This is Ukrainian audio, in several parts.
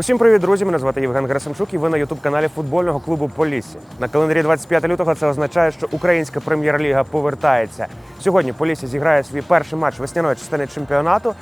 Усім привіт, друзі! Мене звати Євген Герасимчук і ви на ютуб-каналі футбольного клубу Полісся. На календарі 25 лютого це означає, що українська прем'єр-ліга повертається. Сьогодні Полісся зіграє свій перший матч весняної частини чемпіонату.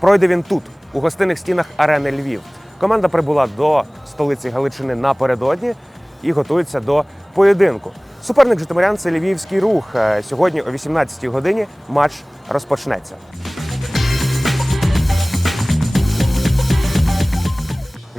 Пройде він тут, у гостинних стінах арени Львів. Команда прибула до столиці Галичини напередодні і готується до поєдинку. Суперник Житомирян це львівський рух. Е, Сьогодні о 18-й годині матч розпочнеться.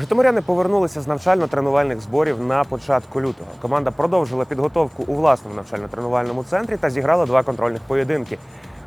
Житомиряни повернулися з навчально-тренувальних зборів на початку лютого. Команда продовжила підготовку у власному навчально-тренувальному центрі та зіграла два контрольних поєдинки.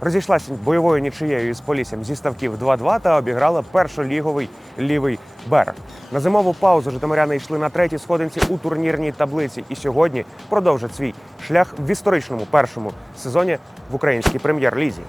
Розійшлася бойовою нічиєю із Поліссям зі ставків 2-2 та обіграла першоліговий лівий берег. На зимову паузу житомиряни йшли на третій сходинці у турнірній таблиці і сьогодні продовжать свій шлях в історичному першому сезоні в українській прем'єр-лізі.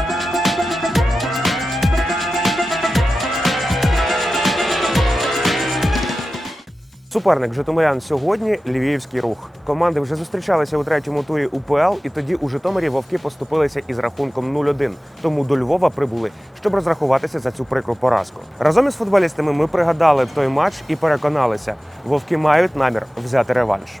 Суперник Житомирян сьогодні львівський рух. Команди вже зустрічалися у третьому турі УПЛ, і тоді у Житомирі вовки поступилися із рахунком 0-1. Тому до Львова прибули, щоб розрахуватися за цю прикру поразку. Разом із футболістами ми пригадали той матч і переконалися, вовки мають намір взяти реванш.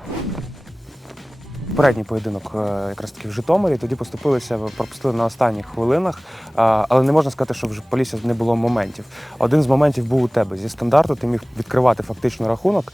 Передній поєдинок е, якраз таки в Житомирі. Тоді поступилися, пропустили на останніх хвилинах. Але не можна сказати, що в Полісся не було моментів. Один з моментів був у тебе зі стандарту. Ти міг відкривати фактично рахунок.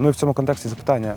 Ну і в цьому контексті запитання: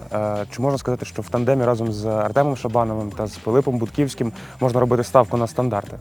чи можна сказати, що в тандемі разом з Артемом Шабановим та з Пилипом Будківським можна робити ставку на стандарти?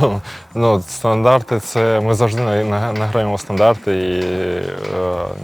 Ну, ну, стандарти це ми завжди на- на- награємо стандарти, і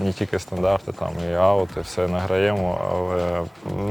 не тільки стандарти, там і аути, все награємо. Але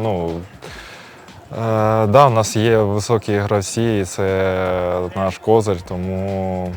ну, е, да, у нас є високі гравці, і це наш козир, тому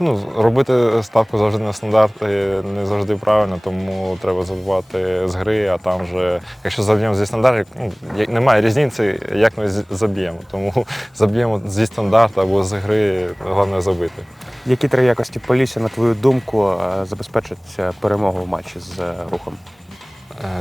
ну, робити ставку завжди на стандарти не завжди правильно, тому треба забувати з гри, а там вже, якщо заб'ємо зі стандартів, ну, немає різниці, як ми заб'ємо. Тому заб'ємо зі стандарту або з гри, головне забити. Які три якості Полісся, на твою думку, е, забезпечать е, перемогу в матчі з е, рухом?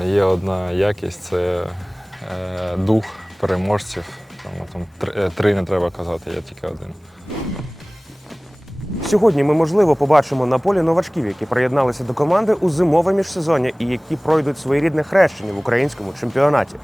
Є одна якість це дух переможців. Тому там три, три не треба казати, є тільки один. Сьогодні ми, можливо, побачимо на полі новачків, які приєдналися до команди у зимове міжсезоння і які пройдуть своєрідне хрещення в українському чемпіонаті.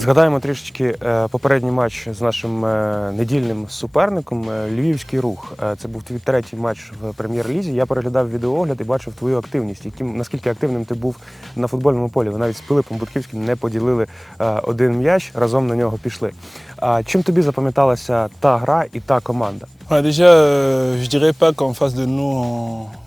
Згадаємо трішечки е, попередній матч з нашим е, недільним суперником е, Львівський рух. Це був твій третій матч в прем'єр-лізі. Я переглядав відеоогляд і бачив твою активність. Яким наскільки активним ти був на футбольному полі? Ви навіть з Пилипом Будківським не поділили один м'яч, разом на нього пішли. А чим тобі запам'яталася та гра і та команда? Déjà, je dirais pas qu'en face de nous.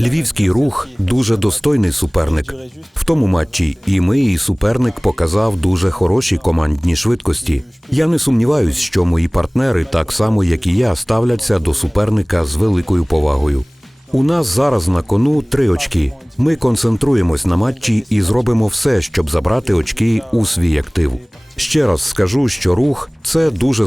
Львівський рух дуже достойний суперник. В тому матчі і ми, і суперник показав дуже хороші командні швидкості. Я не сумніваюсь, що мої партнери, так само як і я, ставляться до суперника з великою повагою. У нас зараз на кону три очки. Ми концентруємось на матчі і зробимо все, щоб забрати очки у свій актив. Ще раз скажу, що рух це дуже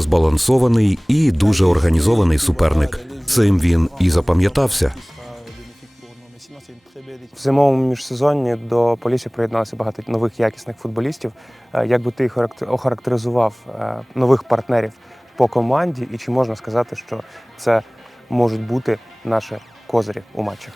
збалансований і дуже організований суперник. Цим він і запам'ятався. В зимовому міжсезонні до Полісся приєдналося багато нових якісних футболістів. Е, Як би ти характер- охарактеризував е, нових партнерів по команді, і чи можна сказати, що це можуть бути наші козирі у матчах?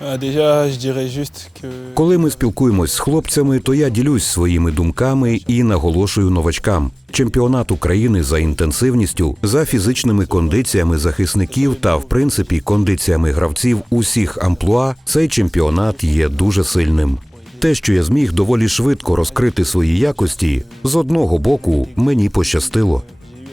Euh. Коли ми спілкуємось з хлопцями, то я ділюсь своїми думками і наголошую новачкам. Чемпіонат України за інтенсивністю, за фізичними кондиціями захисників та, в принципі, кондиціями гравців усіх амплуа, цей чемпіонат є дуже сильним. Те, що я зміг доволі швидко розкрити свої якості, з одного боку мені пощастило.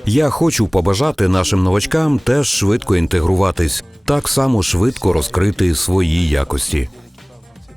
Я хочу побажати нашим новачкам теж швидко інтегруватись, так само швидко розкрити свої якості.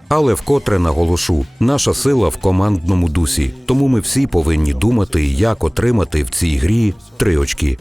Але вкотре наголошу, наша сила в командному дусі, тому ми всі повинні думати, як отримати в цій грі три очки.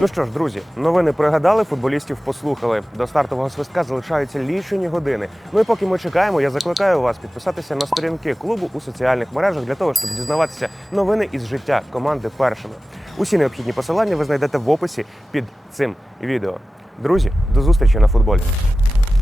Ну що ж, друзі, новини пригадали, футболістів послухали. До стартового свистка залишаються лічені години. Ну і поки ми чекаємо, я закликаю вас підписатися на сторінки клубу у соціальних мережах для того, щоб дізнаватися новини із життя команди першими. Усі необхідні посилання ви знайдете в описі під цим відео. Друзі, до зустрічі на футболі.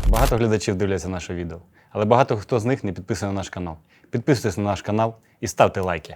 Багато глядачів дивляться наше відео, але багато хто з них не підписаний на наш канал. Підписуйтесь на наш канал і ставте лайки.